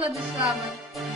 Владиславе!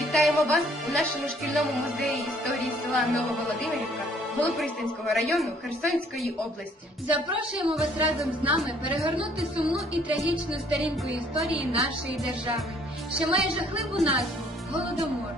Вітаємо вас у нашому шкільному музеї історії села Нововолодимирівка Голопристанського району Херсонської області. Запрошуємо вас разом з нами перегорнути сумну і трагічну сторінку історії нашої держави, що має жахливу назву Голодомор.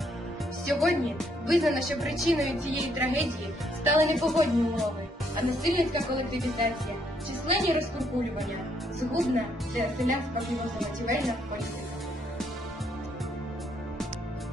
Сьогодні визнано, що причиною цієї трагедії стали непогодні умови, а насильницька колективізація, численні розкуркулювання, згубна для селянська півозамотівельна політика.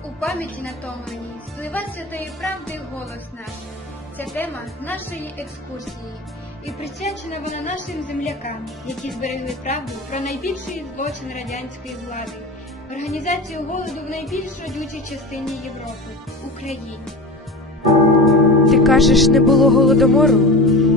У пам'яті натомленій слива святої правди голос наш. Це тема нашої екскурсії, і присвячена вона нашим землякам, які зберегли правду про найбільший злочин радянської влади, організацію голоду в найбільш родючій частині Європи Україні. Ти кажеш, не було голодомору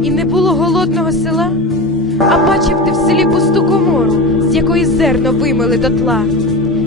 і не було голодного села, а бачив ти в селі пусту комору, з якої зерно вимили дотла,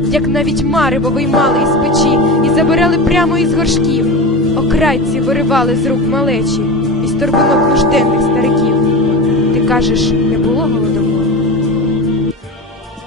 як навіть марево виймали із печі і забирали прямо із горшків, окрайці виривали з рук малечі, із торбинок нужденних стариків. Ти кажеш, не було голодомору.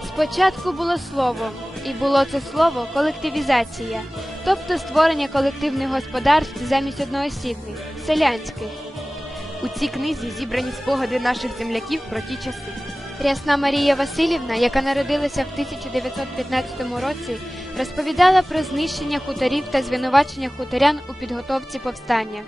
Спочатку було слово, і було це слово колективізація, тобто створення колективних господарств замість одноосібних, селянських. У цій книзі зібрані спогади наших земляків про ті часи. Рясна Марія Васильівна, яка народилася в 1915 році, розповідала про знищення хуторів та звинувачення хуторян у підготовці повстання.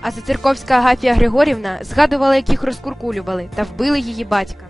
А Зацерковська Агафія Григорівна згадувала, як їх розкуркулювали та вбили її батька.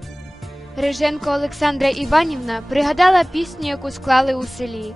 Риженко Олександра Іванівна пригадала пісню, яку склали у селі.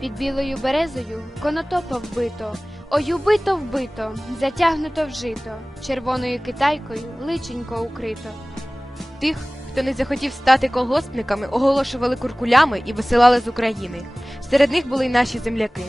Під білою березою конотопа вбито, ой убито вбито, затягнуто вжито, червоною китайкою личенько укрито. Тих, хто не захотів стати колгоспниками, оголошували куркулями і висилали з України. Серед них були й наші земляки: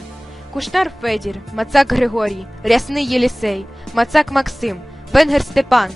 Куштар Федір, Мацак Григорій, Рясний Єлісей, Мацак Максим, Венгер Степан.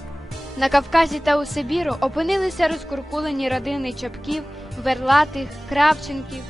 На Кавказі та у Сибіру опинилися розкуркулені родини Чопків, Верлатих, Кравченків.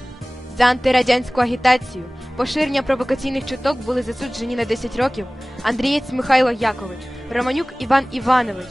За антирадянську агітацію, поширення провокаційних чуток були засуджені на 10 років Андрієць Михайло Якович, Романюк Іван Іванович,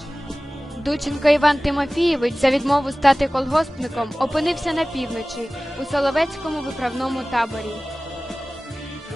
Дученко Іван Тимофійович за відмову стати колгоспником опинився на півночі у Соловецькому виправному таборі.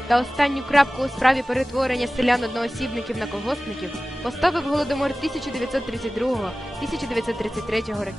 Та останню крапку у справі перетворення селян одноосібників на колгоспників поставив голодомор 1932-1933 років.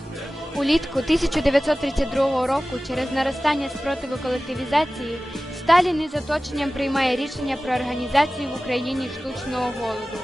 Улітку 1932 року через наростання спротиву колективізації Сталін із оточенням приймає рішення про організацію в Україні штучного голоду,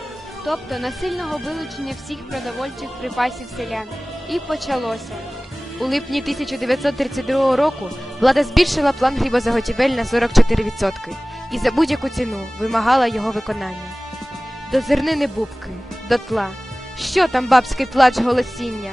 тобто насильного вилучення всіх продовольчих припасів селян. І почалося. У липні 1932 року влада збільшила план хлібозаготівель на 44% і за будь-яку ціну вимагала його виконання. До зернини бубки, до тла. Що там бабський плач голосіння?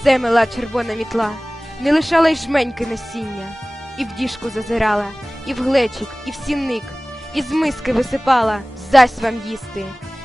Все мила червона мітла, не лишала й жменьки насіння, і в діжку зазирала, і в глечик, і в сінник, і з миски висипала, зась вам їсти.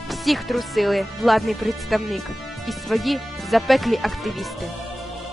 Всіх трусили владний представник, і свої запеклі активісти.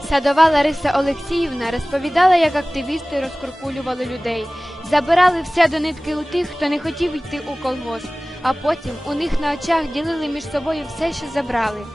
Садова Лариса Олексіївна розповідала, як активісти розкуркулювали людей, забирали все до нитки у тих, хто не хотів йти у колгосп, а потім у них на очах ділили між собою все, що забрали.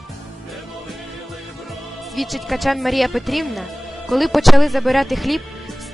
Свідчить качан Марія Петрівна, коли почали забирати хліб,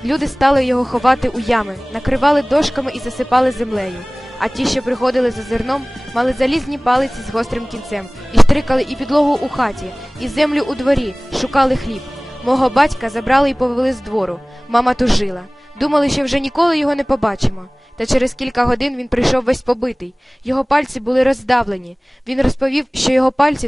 люди стали його ховати у ями, накривали дошками і засипали землею. А ті, що приходили за зерном, мали залізні палиці з гострим кінцем і штрикали і підлогу у хаті, і землю у дворі, шукали хліб. Мого батька забрали і повели з двору. Мама тужила. Думали, що вже ніколи його не побачимо. Та через кілька годин він прийшов весь побитий. Його пальці були роздавлені. Він розповів, що його пальці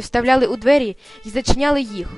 вставляли у двері і зачиняли їх.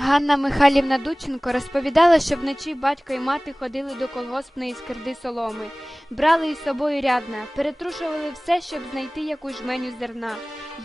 Ганна Михайлівна Дученко розповідала, що вночі батько і мати ходили до колгоспної скирди соломи, брали із собою рядна, перетрушували все, щоб знайти якусь жменю зерна,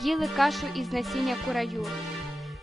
їли кашу із насіння кураю.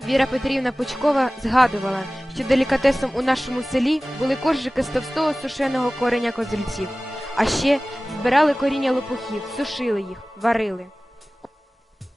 Віра Петрівна Пучкова згадувала, що делікатесом у нашому селі були коржики з товстого сушеного кореня козельців, а ще збирали коріння лопухів, сушили їх, варили.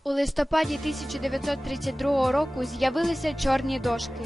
У листопаді 1932 року з'явилися чорні дошки.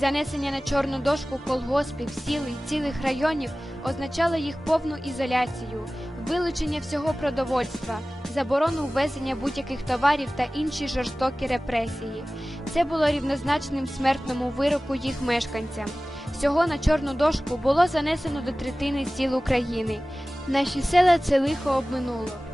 Занесення на чорну дошку колгоспів, сіл і цілих районів означало їх повну ізоляцію, вилучення всього продовольства, заборону ввезення будь-яких товарів та інші жорстокі репресії. Це було рівнозначним смертному вироку їх мешканцям. Всього на чорну дошку було занесено до третини сіл України. Наші села це лихо обминуло.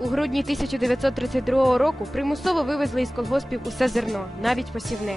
У грудні 1932 року примусово вивезли із колгоспів усе зерно, навіть посівне.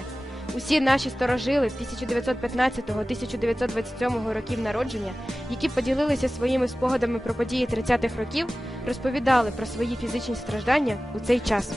Усі наші старожили 1915-1927 років народження, які поділилися своїми спогадами про події 30-х років, розповідали про свої фізичні страждання у цей час.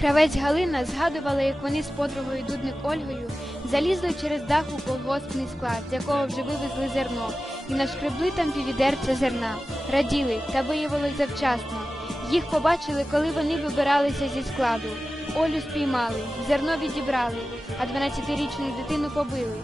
Кравець Галина згадувала, як вони з подругою Дудник Ольгою залізли через дах у колгоспний склад, з якого вже вивезли зерно, і нашкребли там півідерця зерна. Раділи та виявилось завчасно. Їх побачили, коли вони вибиралися зі складу. Олю спіймали, зерно відібрали, а 12-річну дитину побили.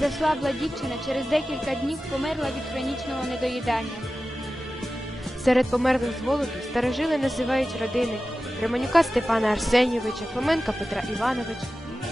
Заслабла дівчина через декілька днів померла від хронічного недоїдання. Серед померлих з голоду старожили називають родини Романюка Степана Арсенійовича, Фоменка Петра Івановича.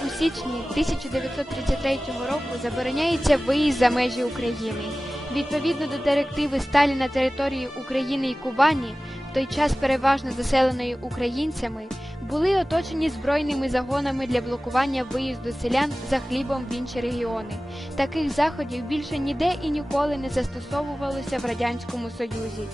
У січні 1933 року забороняється виїзд за межі України. Відповідно до директиви Сталіна території України і Кубані, той час переважно заселеної українцями, були оточені збройними загонами для блокування виїзду селян за хлібом в інші регіони. Таких заходів більше ніде і ніколи не застосовувалося в Радянському Союзі.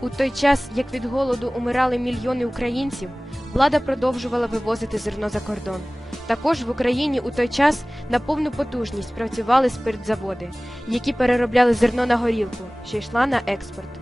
У той час, як від голоду умирали мільйони українців, влада продовжувала вивозити зерно за кордон. Також в Україні у той час на повну потужність працювали спиртзаводи, які переробляли зерно на горілку, що йшла на експорт.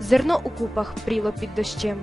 Зерно у купах пріло під дощем,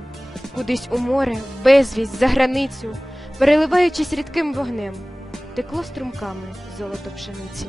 кудись у море, в безвість, за границю, переливаючись рідким вогнем, текло струмками золото пшениці.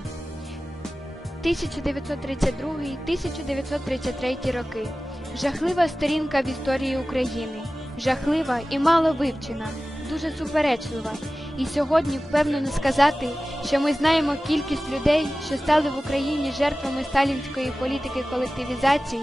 1932-1933 роки. Жахлива сторінка в історії України. Жахлива і мало вивчена, дуже суперечлива. І сьогодні впевнено сказати, що ми знаємо кількість людей, що стали в Україні жертвами сталінської політики колективізації,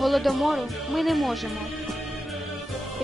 голодомору, ми не можемо.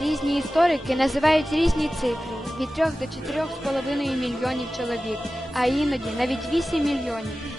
Різні історики називають різні цифри від 3 до 4,5 мільйонів чоловік, а іноді навіть 8 мільйонів.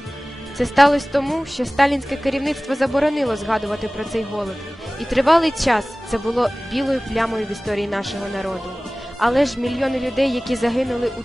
Це сталося тому, що сталінське керівництво заборонило згадувати про цей голод, і тривалий час це було білою плямою в історії нашого народу. Але ж мільйони людей, які загинули у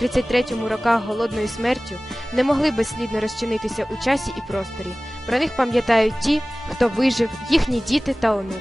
1932-33 роках голодною смертю, не могли безслідно розчинитися у часі і просторі. Про них пам'ятають ті, хто вижив, їхні діти та онуки.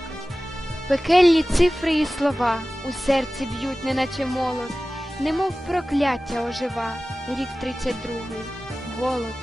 Пекельні цифри і слова у серці б'ють, неначе молот, немов прокляття ожива, рік 32-й. Голод,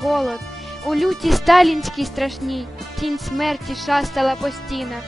голод, у люті сталінській страшній, тінь смерті шастала по стінах.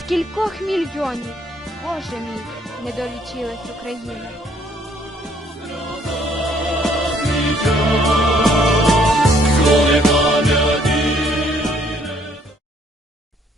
Скількох мільйонів, Боже мій, не долічилась Україна.